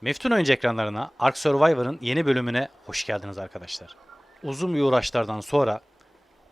Meftun oyuncu ekranlarına Ark Survivor'ın yeni bölümüne hoş geldiniz arkadaşlar. Uzun bir uğraşlardan sonra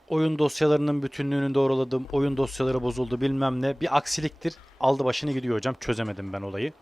oyun dosyalarının bütünlüğünü doğruladım, oyun dosyaları bozuldu bilmem ne bir aksiliktir. Aldı başını gidiyor hocam çözemedim ben olayı.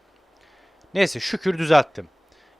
Neyse şükür düzelttim.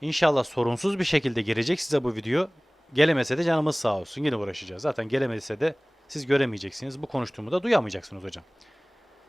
İnşallah sorunsuz bir şekilde gelecek size bu video. Gelemese de canımız sağ olsun yine uğraşacağız. Zaten gelemese de siz göremeyeceksiniz. Bu konuştuğumu da duyamayacaksınız hocam.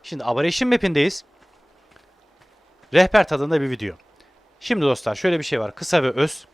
Şimdi Aberration Map'indeyiz. Rehber tadında bir video. Şimdi dostlar şöyle bir şey var. Kısa ve öz.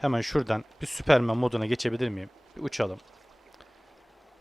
Hemen şuradan bir Superman moduna geçebilir miyim? Bir uçalım.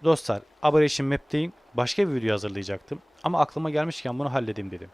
Dostlar Aberration Map'teyim. Başka bir video hazırlayacaktım. Ama aklıma gelmişken bunu halledeyim dedim.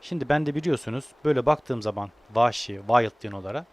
Şimdi ben de biliyorsunuz böyle baktığım zaman vahşi, wild dinolara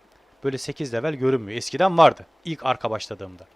böyle 8 level görünmüyor. Eskiden vardı. ilk arka başladığımda.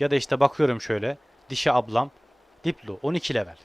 Ya da işte bakıyorum şöyle. Dişi ablam Diplo 12 level.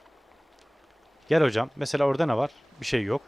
Gel hocam. Mesela orada ne var? Bir şey yok.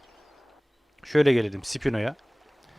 Şöyle gelelim Spino'ya.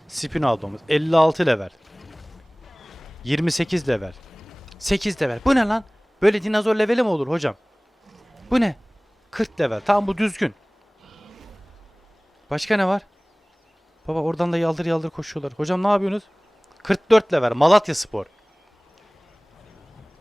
Spino aldığımız 56 level. 28 level. 8 level. Bu ne lan? Böyle dinozor leveli mi olur hocam? Bu ne? 40 level. Tamam bu düzgün. Başka ne var? Baba oradan da yaldır yaldır koşuyorlar. Hocam ne yapıyorsunuz? 44 level. Malatya Spor.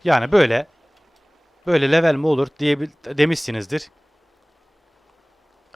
Yani böyle böyle level mi olur diye demişsinizdir.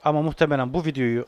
Ama muhtemelen bu videoyu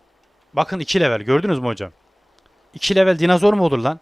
bakın 2 level gördünüz mü hocam? 2 level dinozor mu olur lan?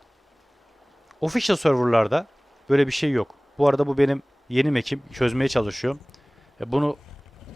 Official serverlarda böyle bir şey yok. Bu arada bu benim yeni mekim çözmeye çalışıyorum. E, Bunu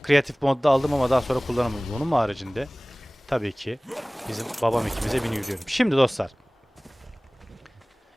kreatif modda aldım ama daha sonra kullanamadım. Bunun mu haricinde? Tabii ki bizim babam ekimize diyorum. Şimdi dostlar.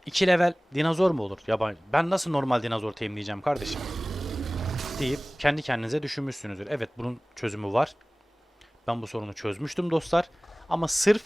2 level dinozor mu olur? Yabancı. Ben nasıl normal dinozor teyimleyeceğim kardeşim? Deyip kendi kendinize düşünmüşsünüzdür. Evet bunun çözümü var. Ben bu sorunu çözmüştüm dostlar. Ama sırf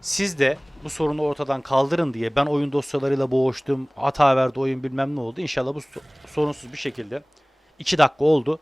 siz de bu sorunu ortadan kaldırın diye ben oyun dosyalarıyla boğuştum. Hata verdi oyun bilmem ne oldu. İnşallah bu so- sorunsuz bir şekilde 2 dakika oldu.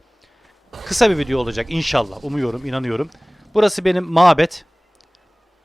Kısa bir video olacak inşallah. Umuyorum, inanıyorum. Burası benim mabet.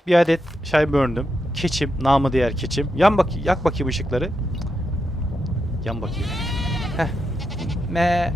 Bir adet şey börndüm. Keçim, namı diğer keçim. Yan bak, yak bakayım ışıkları. Yan bakayım. Heh. Me.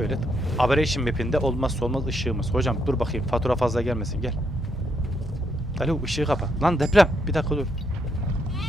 Böyle Aberration map'inde olmazsa olmaz ışığımız. Hocam dur bakayım fatura fazla gelmesin gel. Alo ışığı kapa. Lan deprem. Bir dakika dur.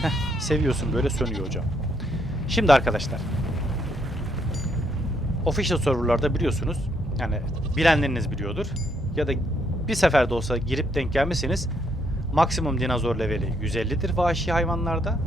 Heh, seviyorsun böyle sönüyor hocam. Şimdi arkadaşlar. Official serverlarda biliyorsunuz. Yani bilenleriniz biliyordur. Ya da bir seferde olsa girip denk gelmeseniz maksimum dinozor leveli 150'dir vahşi hayvanlarda.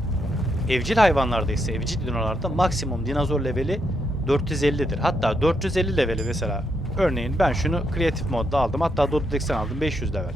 Evcil hayvanlarda ise evcil dinolarda maksimum dinozor leveli 450'dir. Hatta 450 leveli mesela. Örneğin ben şunu kreatif modda aldım. Hatta Dodex'ten aldım 500 level.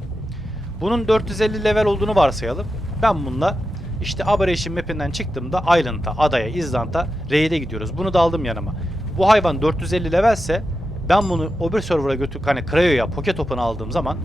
Bunun 450 level olduğunu varsayalım. Ben bununla işte Aberration map'inden çıktığımda Island'a, adaya, Island'a raid'e gidiyoruz. Bunu da aldım yanıma. Bu hayvan 450 levelse ben bunu o bir server'a götür hani Cryo'ya poket topunu aldığım zaman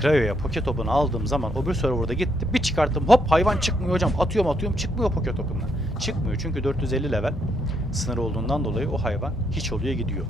Cryo'ya poket topunu aldığım zaman o bir server'da gitti. Bir çıkarttım hop hayvan çıkmıyor hocam. Atıyorum atıyorum çıkmıyor poket topundan. Çıkmıyor çünkü 450 level sınır olduğundan dolayı o hayvan hiç oluyor gidiyor.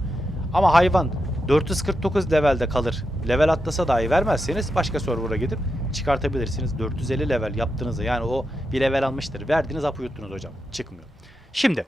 Ama hayvan 449 levelde kalır. Level atlasa dahi vermezseniz başka server'a gidip çıkartabilirsiniz. 450 level yaptığınızda yani o bir level almıştır. Verdiğiniz hapı yuttunuz hocam. Çıkmıyor. Şimdi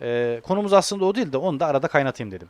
e, konumuz aslında o değil de onu da arada kaynatayım dedim.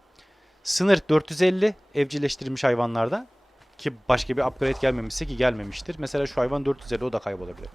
Sınır 450 evcilleştirilmiş hayvanlarda ki başka bir upgrade gelmemişse ki gelmemiştir. Mesela şu hayvan 450 o da kaybolabilir.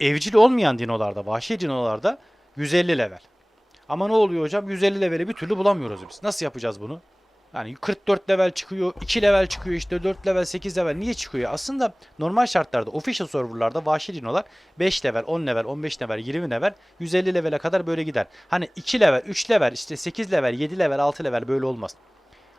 Evcil olmayan dinolarda, vahşi dinolarda 150 level. Ama ne oluyor hocam? 150 leveli bir türlü bulamıyoruz biz. Nasıl yapacağız bunu? Yani 44 level çıkıyor, 2 level çıkıyor işte 4 level, 8 level niye çıkıyor? Aslında normal şartlarda official serverlarda vahşi dinolar 5 level, 10 level, 15 level, 20 level, 150 levele kadar böyle gider. Hani 2 level, 3 level, işte 8 level, 7 level, 6 level böyle olmaz.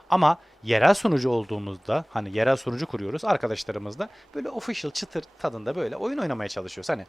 Ama yerel sunucu olduğumuzda hani yerel sunucu kuruyoruz arkadaşlarımızla böyle official çıtır tadında böyle oyun oynamaya çalışıyoruz. Hani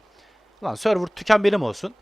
lan server tüken benim olsun.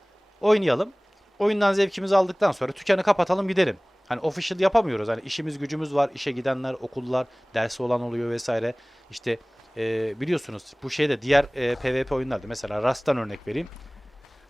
Oynayalım. Oyundan zevkimizi aldıktan sonra tükeni kapatalım gidelim. Hani official yapamıyoruz. Hani işimiz gücümüz var. işe gidenler, okullar, dersi olan oluyor vesaire. İşte e, biliyorsunuz bu şeyde diğer e, PvP oyunlarda mesela Rust'tan örnek vereyim.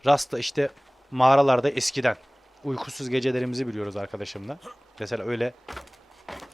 Rust'ta işte mağaralarda eskiden uykusuz gecelerimizi biliyoruz arkadaşımla. Mesela öyle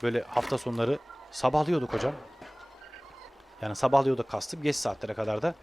böyle hafta sonları sabahlıyorduk hocam. Yani sabahlıyorduk kastım geç saatlere kadar da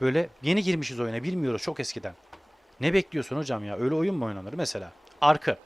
böyle yeni girmişiz oyuna bilmiyoruz çok eskiden. Ne bekliyorsun hocam ya? Öyle oyun mu oynanır mesela? Arkı.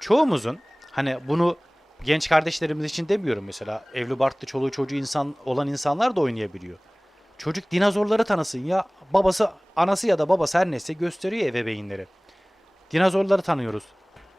Çoğumuzun hani bunu genç kardeşlerimiz için demiyorum mesela. Evli barklı çoluğu çocuğu insan olan insanlar da oynayabiliyor. Çocuk dinozorları tanısın ya. Babası, anası ya da babası her neyse gösteriyor ebeveynleri. Dinozorları tanıyoruz.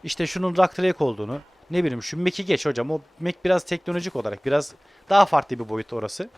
İşte şunun Raktrek olduğunu. Ne bileyim şu Mac'i geç hocam. O Mac biraz teknolojik olarak biraz daha farklı bir boyut orası.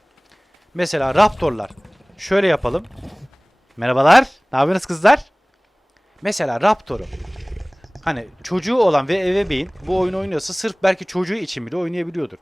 Mesela Raptor'lar. Şöyle yapalım. Merhabalar. Ne yapıyorsunuz kızlar? Mesela Raptor'u. Hani çocuğu olan ve ebeveyn bu oyunu oynuyorsa sırf belki çocuğu için bile oynayabiliyordur.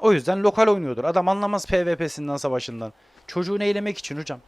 O yüzden lokal oynuyordur. Adam anlamaz PvP'sinden savaşından. Çocuğunu eylemek için hocam.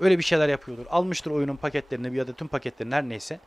Öyle bir şeyler yapıyordur. Almıştır oyunun paketlerini ya da tüm paketlerini her neyse.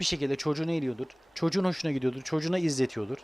Bir şekilde çocuğunu eğliyordur. Çocuğun hoşuna gidiyordur. Çocuğuna izletiyordur.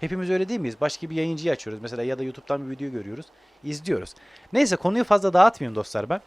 Hepimiz öyle değil miyiz? Başka bir yayıncıyı açıyoruz mesela ya da YouTube'dan bir video görüyoruz. izliyoruz. Neyse konuyu fazla dağıtmayayım dostlar ben.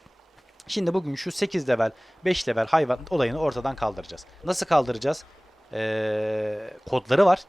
Şimdi bugün şu 8 level, 5 level hayvan olayını ortadan kaldıracağız. Nasıl kaldıracağız? Ee, kodları var.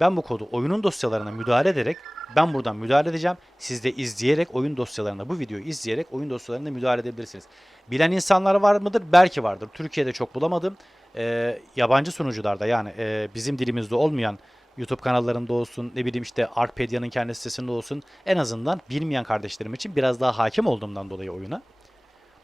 Ben bu kodu oyunun dosyalarına müdahale ederek ben buradan müdahale edeceğim. Siz de izleyerek oyun dosyalarına bu videoyu izleyerek oyun dosyalarına müdahale edebilirsiniz. Bilen insanlar var mıdır? Belki vardır. Türkiye'de çok bulamadım. Ee, yabancı sunucularda yani e, bizim dilimizde olmayan YouTube kanallarında olsun ne bileyim işte Arkpedia'nın kendi sitesinde olsun en azından bilmeyen kardeşlerim için biraz daha hakim olduğumdan dolayı oyuna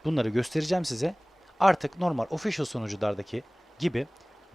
bunları göstereceğim size. Artık normal official sunuculardaki gibi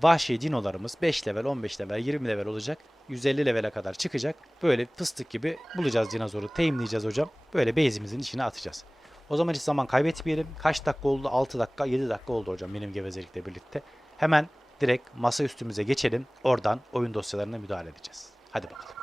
vahşi dinolarımız 5 level, 15 level, 20 level olacak. 150 levele kadar çıkacak. Böyle fıstık gibi bulacağız dinozoru. Teyimleyeceğiz hocam. Böyle base'imizin içine atacağız. O zaman hiç zaman kaybetmeyelim. Kaç dakika oldu? 6 dakika, 7 dakika oldu hocam benim gevezelikle birlikte. Hemen direkt masa üstümüze geçelim. Oradan oyun dosyalarına müdahale edeceğiz. Hadi bakalım.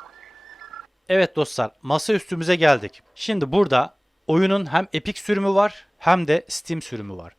Evet dostlar, masa üstümüze geldik. Şimdi burada oyunun hem Epic sürümü var hem de Steam sürümü var.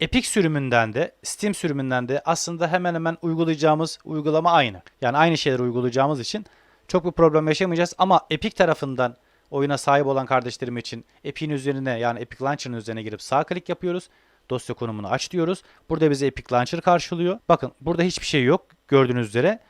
Epic sürümünden de Steam sürümünden de aslında hemen hemen uygulayacağımız uygulama aynı. Yani aynı şeyleri uygulayacağımız için çok bir problem yaşamayacağız ama Epic tarafından oyuna sahip olan kardeşlerim için Epic'in üzerine yani Epic Launcher'ın üzerine girip sağ klik yapıyoruz. Dosya konumunu aç diyoruz. Burada bize Epic Launcher karşılıyor. Bakın burada hiçbir şey yok gördüğünüz üzere.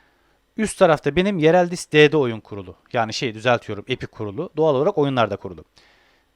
Üst tarafta benim yerel disk D'de oyun kurulu. Yani şey düzeltiyorum Epic kurulu. Doğal olarak oyunlarda kurulu.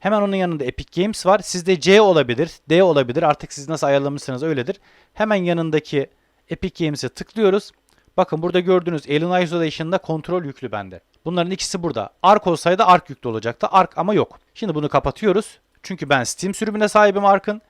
Hemen onun yanında Epic Games var. Sizde C olabilir, D olabilir. Artık siz nasıl ayarlamışsınız öyledir. Hemen yanındaki Epic Games'e tıklıyoruz. Bakın burada gördüğünüz Alien Isolation'da kontrol yüklü bende. Bunların ikisi burada. Ark olsaydı Ark yüklü olacaktı. Ark ama yok. Şimdi bunu kapatıyoruz. Çünkü ben Steam sürümüne sahibim Ark'ın.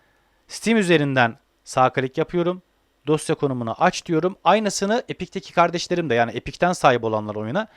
Steam üzerinden sağ klik yapıyorum. Dosya konumunu aç diyorum. Aynısını Epic'teki kardeşlerim de yani Epic'ten sahip olanlar oyuna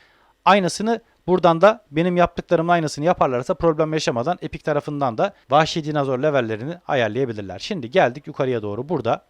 aynısını buradan da benim yaptıklarımın aynısını yaparlarsa problem yaşamadan Epic tarafından da vahşi dinozor levellerini ayarlayabilirler. Şimdi geldik yukarıya doğru. Burada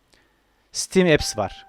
Steam Apps var.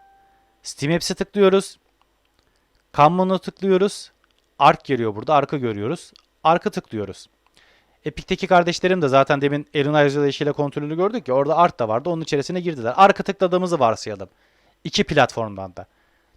Steam Apps'e tıklıyoruz. Common'u tıklıyoruz. Ark geliyor burada. Ark'ı görüyoruz. Ark'ı tıklıyoruz. Epic'teki kardeşlerim de zaten demin Erin Isolation ile kontrolünü gördük ya orada Ark da vardı. Onun içerisine girdiler. Ark'ı tıkladığımızı varsayalım. İki platformdan da.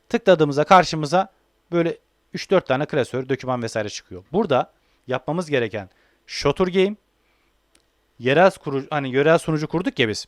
Tıkladığımızda karşımıza böyle 3-4 tane klasör, doküman vesaire çıkıyor. Burada yapmamız gereken Shotur Game yerel kurucu hani yerel sunucu kurduk ya biz.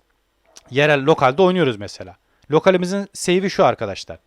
Yerel lokalde oynuyoruz mesela. Lokalimizin save'i şu arkadaşlar.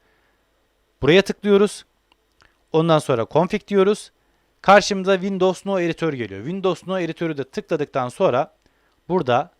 Buraya tıklıyoruz. Ondan sonra config diyoruz. Karşımıza Windows No Editor geliyor. Windows No Editor'ı da tıkladıktan sonra burada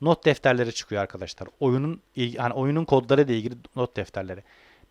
not defterleri çıkıyor arkadaşlar. Oyunun yani oyunun kodları ile ilgili not defterleri.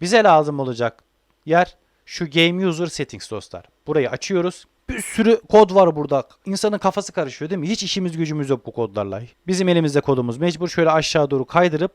Bize lazım olacak yer şu Game User Settings dostlar. Burayı açıyoruz. Bir sürü kod var burada. İnsanın kafası karışıyor değil mi? Hiç işimiz gücümüz yok bu kodlarla. Bizim elimizde kodumuz. Mecbur şöyle aşağı doğru kaydırıp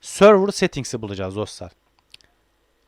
Server Settings'i bulacağız dostlar.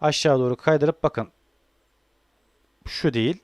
Aşağı doğru kaydırıp bakın. Şu değil.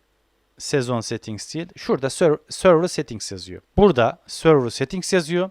Sezon Settings değil. Şurada ser- Server Settings yazıyor. Burada Server Settings yazıyor.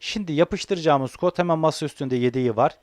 Şimdi yapıştıracağımız kod hemen masa üstünde yedeği var.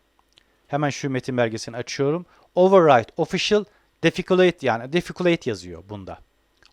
Hemen şu metin belgesini açıyorum. Override Official Difficulate yani Difficulate yazıyor bunda.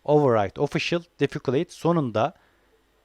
Override Official Difficulate sonunda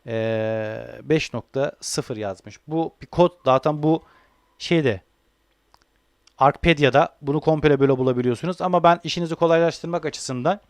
eee, 5.0 yazmış. Bu bir kod zaten bu şeyde Arkpedia'da bunu komple böyle bulabiliyorsunuz ama ben işinizi kolaylaştırmak açısından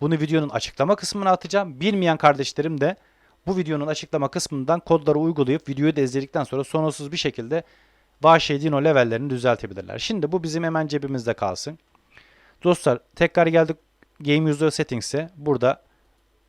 bunu videonun açıklama kısmına atacağım. Bilmeyen kardeşlerim de bu videonun açıklama kısmından kodları uygulayıp videoyu da izledikten sonra sorunsuz bir şekilde vahşi dino levellerini düzeltebilirler. Şimdi bu bizim hemen cebimizde kalsın. Dostlar tekrar geldik Game User Settings'e. Burada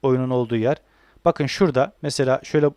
oyunun olduğu yer. Bakın şurada mesela şöyle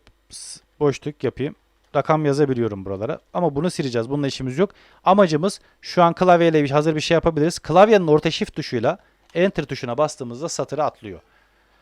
boşluk yapayım. Rakam yazabiliyorum buralara. Ama bunu sileceğiz. Bununla işimiz yok. Amacımız şu an klavyeyle hazır bir şey yapabiliriz. Klavyenin orta shift tuşuyla enter tuşuna bastığımızda satırı atlıyor.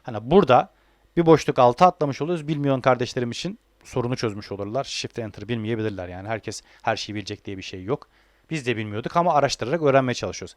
Hani burada Bir boşluk altı atlamış oluyoruz. Bilmeyen kardeşlerim için sorunu çözmüş olurlar. Shift Enter bilmeyebilirler yani. Herkes her şeyi bilecek diye bir şey yok. Biz de bilmiyorduk ama araştırarak öğrenmeye çalışıyoruz.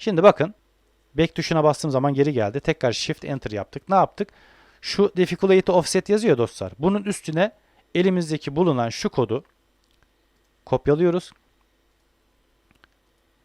Şimdi bakın. Back tuşuna bastığım zaman geri geldi. Tekrar Shift Enter yaptık. Ne yaptık? Şu difficulty offset yazıyor dostlar. Bunun üstüne elimizdeki bulunan şu kodu kopyalıyoruz.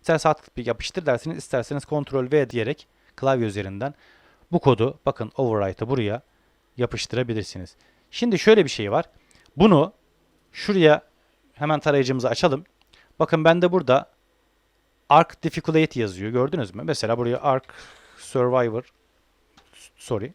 İster sağ tıklayıp yapıştır dersiniz, isterseniz Ctrl V diyerek klavye üzerinden bu kodu bakın overwrite'ı buraya yapıştırabilirsiniz. Şimdi şöyle bir şey var. Bunu şuraya hemen tarayıcımızı açalım. Bakın ben de burada Arc Difficulty yazıyor. Gördünüz mü? Mesela buraya Arc Survivor sorry.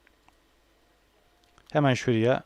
Hemen şuraya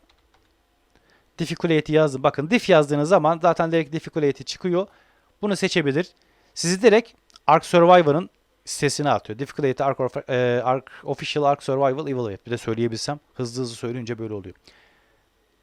Difficulty yazdım. Bakın diff yazdığınız zaman zaten direkt Difficulty çıkıyor. Bunu seçebilir. Sizi direkt Ark Survivor'ın sitesine atıyor. Difficulty Ark, Orf- e, Ark Official Ark Survival Evaluate. Bir de söyleyebilsem hızlı hızlı söyleyince böyle oluyor.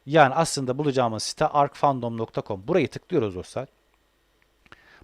Yani aslında bulacağımız site arkfandom.com. Burayı tıklıyoruz dostlar.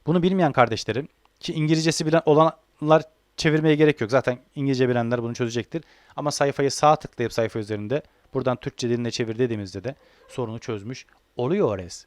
Bunu bilmeyen kardeşlerim ki İngilizcesi bilen olanlar çevirmeye gerek yok. Zaten İngilizce bilenler bunu çözecektir. Ama sayfayı sağ tıklayıp sayfa üzerinde buradan Türkçe diline çevir dediğimizde de sorunu çözmüş oluyor res.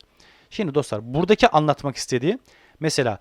Şimdi dostlar buradaki anlatmak istediği mesela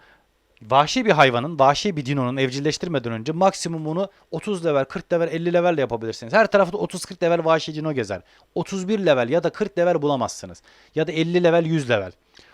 vahşi bir hayvanın, vahşi bir dinonun evcilleştirmeden önce maksimumunu 30 level, 40 level, 50 level ile yapabilirsiniz. Her tarafta 30-40 level vahşi dino gezer. 31 level ya da 40 level bulamazsınız. Ya da 50 level, 100 level.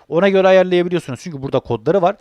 Ona göre ayarlayabiliyorsunuz. Çünkü burada kodları var.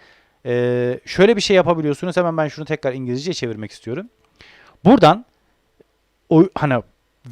Ee, şöyle bir şey yapabiliyorsunuz. Hemen ben şunu tekrar İngilizceye çevirmek istiyorum. Buradan o hani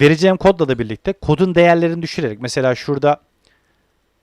vereceğim kodla da birlikte kodun değerlerini düşürerek mesela şurada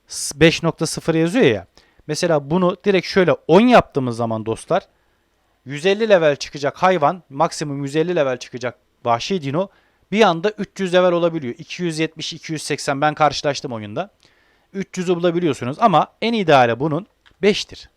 5.0 yazıyor ya. Mesela bunu direkt şöyle 10 yaptığımız zaman dostlar 150 level çıkacak hayvan maksimum 150 level çıkacak vahşi dino bir anda 300 level olabiliyor. 270 280 ben karşılaştım oyunda. 300'ü bulabiliyorsunuz ama en ideali bunun 5'tir.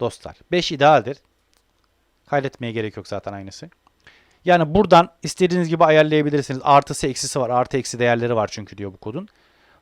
Dostlar 5 idealdir. Kaydetmeye gerek yok zaten aynısı. Yani buradan istediğiniz gibi ayarlayabilirsiniz. Artısı eksisi var. Artı eksi değerleri var çünkü diyor bu kodun.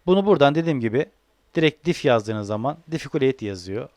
Bunu buradan dediğim gibi direkt diff yazdığınız zaman difficulty yazıyor.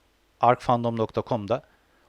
arkfandom.com'da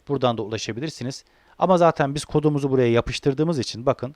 buradan da ulaşabilirsiniz. Ama zaten biz kodumuzu buraya yapıştırdığımız için bakın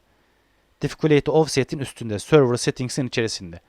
difficulty offset'in üstünde server settings'in içerisinde.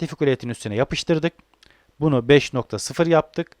Difficulty'nin üstüne yapıştırdık. Bunu 5.0 yaptık.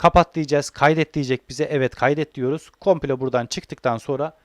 Kapat diyeceğiz. Kaydet diyecek bize. Evet kaydet diyoruz. Komple buradan çıktıktan sonra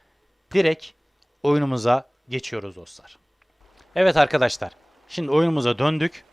direkt oyunumuza geçiyoruz dostlar. Evet arkadaşlar. Şimdi oyunumuza döndük.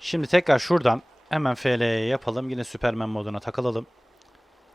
Şimdi tekrar şuradan hemen FL'ye yapalım. Yine Superman moduna takılalım.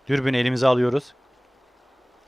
Dürbünü elimize alıyoruz.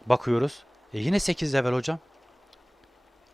Bakıyoruz. E yine 8 level hocam.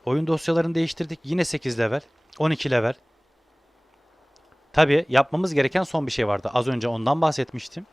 Oyun dosyalarını değiştirdik. Yine 8 level. 12 level. Tabi yapmamız gereken son bir şey vardı. Az önce ondan bahsetmiştim.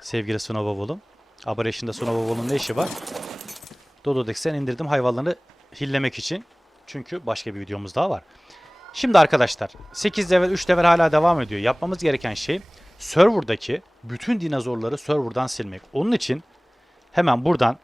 Sevgili Snowball'um. Aberration'da Snowball'un ne işi var? Dododex'ten indirdim hayvanlarını hillemek için. Çünkü başka bir videomuz daha var. Şimdi arkadaşlar 8 level 3 level hala devam ediyor. Yapmamız gereken şey serverdaki bütün dinozorları serverdan silmek. Onun için hemen buradan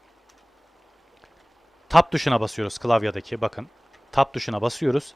tab tuşuna basıyoruz klavyedeki bakın. Tab tuşuna basıyoruz.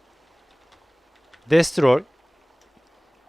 Destroy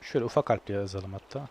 şöyle ufak harfle yazalım hatta.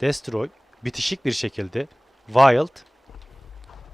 Destroy bitişik bir şekilde Wild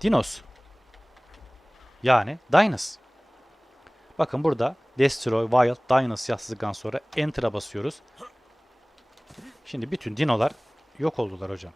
Dinos yani Dinos. Bakın burada Destroy Wild Dinos yazdıktan sonra Enter'a basıyoruz. Şimdi bütün dinolar yok oldular hocam.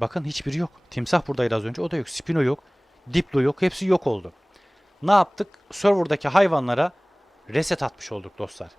Bakın hiçbiri yok. Timsah buradaydı az önce. O da yok. Spino yok. Diplo yok. Hepsi yok oldu. Ne yaptık? Serverdaki hayvanlara reset atmış olduk dostlar.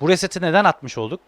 Bu reseti neden atmış olduk?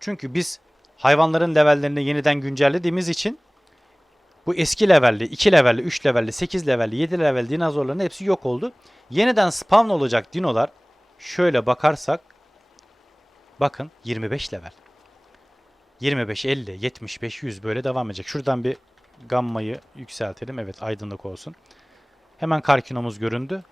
Çünkü biz hayvanların levellerini yeniden güncellediğimiz için bu eski levelli, 2 levelli, 3 levelli, 8 levelli, 7 levelli dinozorların hepsi yok oldu. Yeniden spawn olacak dinolar şöyle bakarsak bakın 25 level. 25, 50, 75, 100 böyle devam edecek. Şuradan bir gammayı yükseltelim. Evet aydınlık olsun. Hemen karkinomuz göründü.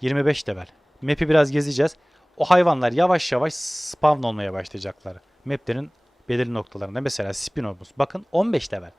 25 level. Map'i biraz gezeceğiz. O hayvanlar yavaş yavaş spawn olmaya başlayacaklar. Map'lerin belirli noktalarında. Mesela Spinomuz. Bakın 15 level.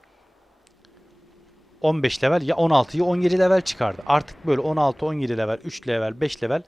15 level ya 16 ya 17 level çıkardı. Artık böyle 16, 17 level, 3 level, 5 level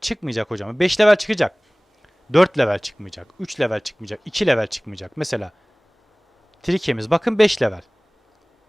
çıkmayacak hocam. 5 level çıkacak. 4 level çıkmayacak. 3 level çıkmayacak. 2 level çıkmayacak. Mesela Trike'miz bakın 5 level.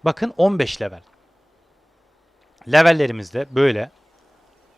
Bakın 15 level. Levellerimizde böyle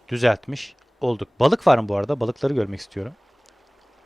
Düzeltmiş olduk. Balık var mı bu arada? Balıkları görmek istiyorum.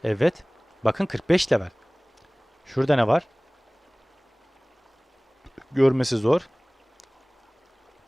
Evet. Bakın 45 level. Şurada ne var? Görmesi zor.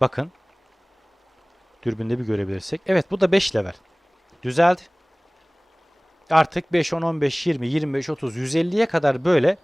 Bakın. Dürbünde bir görebilirsek. Evet bu da 5 level. Düzeldi. Artık 5, 10, 15, 20, 25, 30, 150'ye kadar böyle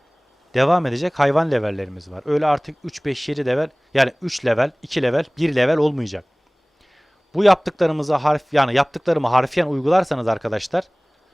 devam edecek hayvan levellerimiz var. Öyle artık 3, 5, 7 level yani 3 level, 2 level, 1 level olmayacak. Bu yaptıklarımızı harf yani yaptıklarımı harfiyen uygularsanız arkadaşlar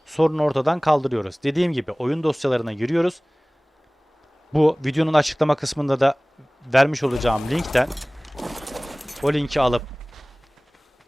sorunu ortadan kaldırıyoruz. Dediğim gibi oyun dosyalarına giriyoruz. Bu videonun açıklama kısmında da vermiş olacağım linkten o linki alıp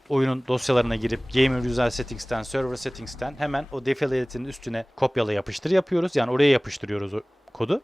oyunun dosyalarına girip Gamer User Settings'ten, Server Settings'ten hemen o defiliate'in üstüne kopyala yapıştır yapıyoruz. Yani oraya yapıştırıyoruz o kodu.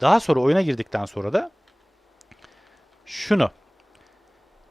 Daha sonra oyuna girdikten sonra da şunu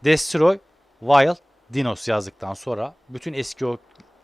Destroy Wild Dinos yazdıktan sonra bütün eski o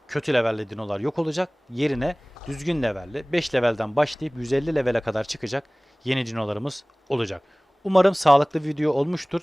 kötü levelli dinolar yok olacak. Yerine düzgün levelli 5 levelden başlayıp 150 levele kadar çıkacak yeni dinolarımız olacak. Umarım sağlıklı video olmuştur.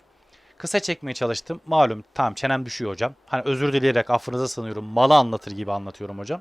Kısa çekmeye çalıştım. Malum tamam çenem düşüyor hocam. Hani özür dileyerek affınıza sığınıyorum. Malı anlatır gibi anlatıyorum hocam.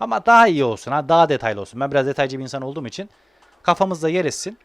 Ama daha iyi olsun ha daha detaylı olsun. Ben biraz detaycı bir insan olduğum için kafamızda yer etsin.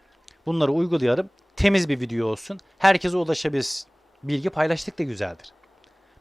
Bunları uygulayalım. Temiz bir video olsun. Herkese ulaşabilsin. Bilgi paylaştık da güzeldir.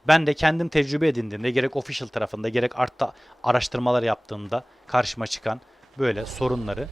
Ben de kendim tecrübe edindiğimde gerek official tarafında gerek artta araştırmalar yaptığımda karşıma çıkan böyle sorunları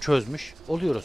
çözmüş oluyoruz.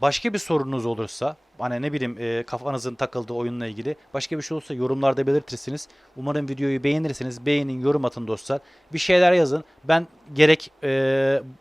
Başka bir sorunuz olursa hani ne bileyim e, kafanızın takıldığı oyunla ilgili başka bir şey olursa yorumlarda belirtirsiniz. Umarım videoyu beğenirsiniz. Beğenin, yorum atın dostlar. Bir şeyler yazın. Ben gerek e,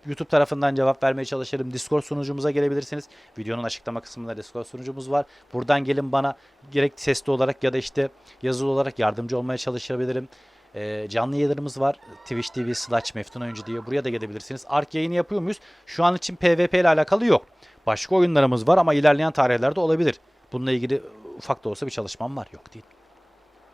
YouTube tarafından cevap vermeye çalışırım. Discord sunucumuza gelebilirsiniz. Videonun açıklama kısmında Discord sunucumuz var. Buradan gelin bana gerek sesli olarak ya da işte yazılı olarak yardımcı olmaya çalışabilirim. E, canlı yayınlarımız var. Twitch TV slash Meftun Oyuncu diye. Buraya da gelebilirsiniz. Ark yayını yapıyor muyuz? Şu an için PvP ile alakalı yok. Başka oyunlarımız var ama ilerleyen tarihlerde olabilir. Bununla ilgili ufak da olsa bir çalışmam var. Yok değil.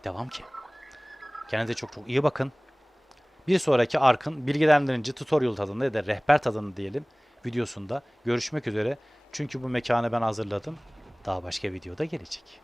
Devam ki. Kendinize çok çok iyi bakın. Bir sonraki Ark'ın bilgilendirici tutorial tadında ya da rehber tadında diyelim videosunda görüşmek üzere. Çünkü bu mekanı ben hazırladım. Daha başka videoda gelecek.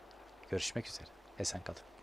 Görüşmek üzere. Esen kalın.